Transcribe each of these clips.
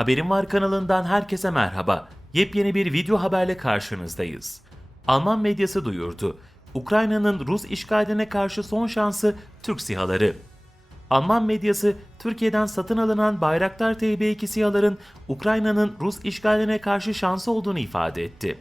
Haberim Var kanalından herkese merhaba. Yepyeni bir video haberle karşınızdayız. Alman medyası duyurdu. Ukrayna'nın Rus işgaline karşı son şansı Türk SİHA'ları. Alman medyası Türkiye'den satın alınan Bayraktar TB2 SİHA'ların Ukrayna'nın Rus işgaline karşı şansı olduğunu ifade etti.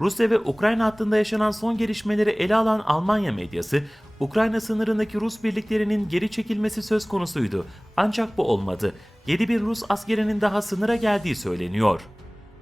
Rusya ve Ukrayna hattında yaşanan son gelişmeleri ele alan Almanya medyası, Ukrayna sınırındaki Rus birliklerinin geri çekilmesi söz konusuydu. Ancak bu olmadı. 7 bin Rus askerinin daha sınıra geldiği söyleniyor.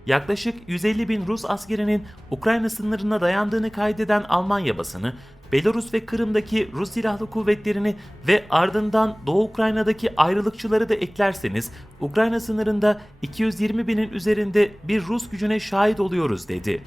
Yaklaşık 150 bin Rus askerinin Ukrayna sınırına dayandığını kaydeden Almanya basını, Belarus ve Kırım'daki Rus silahlı kuvvetlerini ve ardından Doğu Ukrayna'daki ayrılıkçıları da eklerseniz Ukrayna sınırında 220 binin üzerinde bir Rus gücüne şahit oluyoruz dedi.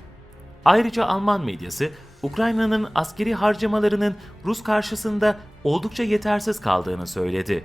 Ayrıca Alman medyası Ukrayna'nın askeri harcamalarının Rus karşısında oldukça yetersiz kaldığını söyledi.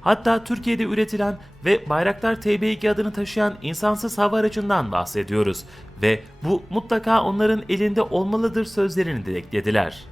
Hatta Türkiye'de üretilen ve Bayraktar TB2 adını taşıyan insansız hava aracından bahsediyoruz ve bu mutlaka onların elinde olmalıdır sözlerini de eklediler.